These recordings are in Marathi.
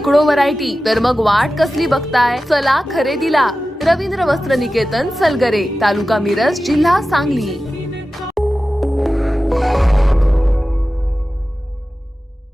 शेकडो व्हरायटी तर मग वाट कसली बघताय? चला खरेदीला. रवींद्र वस्त्र निकेतन सलगरे तालुका मिरज जिल्हा सांगली.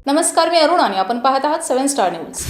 नमस्कार मी अरुण आणि आपण पाहत आहात सेव्हन स्टार न्यूज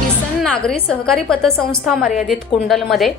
किसन नागरी सहकारी पतसंस्था मर्यादित कुंडलमध्ये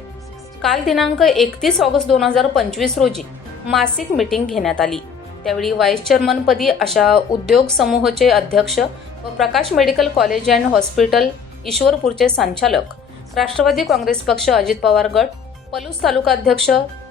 काल दिनांक एकतीस ऑगस्ट दोन हजार पंचवीस रोजी मासिक मीटिंग घेण्यात आली. त्यावेळी व्हाईस चेअरमनपदी अशा उद्योग समूहाचे अध्यक्ष व Prakash medical college and hospital ईश्वरपूरचे संचालक. राष्ट्रवादी काँग्रेस पक्ष अजित पवार गट पलूस तालुकाध्यक्ष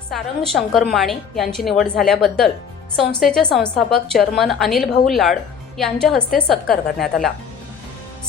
सारंग शंकर माने यांची निवड झाल्याबद्दल संस्थेचे संस्थापक चेअरमन अनिल भाऊ लाड यांच्या हस्ते सत्कार करण्यात आला.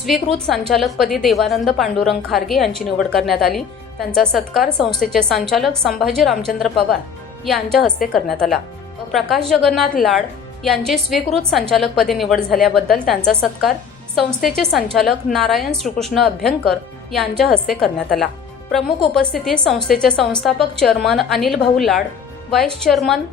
स्वीकृत संचालकपदी देवानंद पांडुरंग खारगे यांची निवड करण्यात आली. त्यांचा सत्कार संस्थेचे संचालक संभाजी रामचंद्र पवार यांच्या हस्ते करण्यात आला. व प्रकाश जगन्नाथ लाड यांची स्वीकृत संचालकपदी निवड झाल्याबद्दल त्यांचा सत्कार संस्थेचे संचालक नारायण श्रीकृष्ण अभ्यंकर यांच्या हस्ते करण्यात आला. प्रमुख उपस्थिती संस्थेचे संस्थापक chairman Anil Bhau Lad vice chairman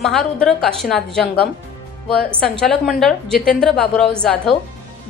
Maharudra Kashinath Jangam व संचालक मंडळ जितेंद्र बाबूराव जाधव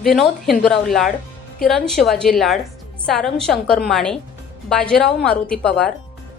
विनोद हिंदूराव लाड किरण शिवाजी लाड सारंग शंकर माने बाजीराव मारुती पवार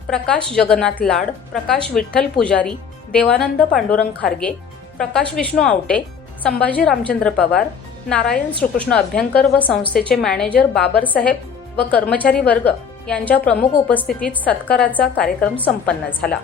प्रकाश जगन्नाथ लाड प्रकाश विठ्ठल पुजारी देवानंद पांडुरंग खारगे प्रकाश विष्णू आवटे संभाजी रामचंद्र पवार नारायण श्रीकृष्ण अभ्यंकर व संस्थेचे मॅनेजर बाबरसाहेब व कर्मचारी वर्ग यांच्या प्रमुख उपस्थितीत सत्काराचा कार्यक्रम संपन्न झाला.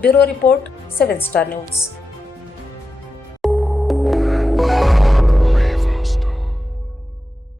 Bureau report seven star news.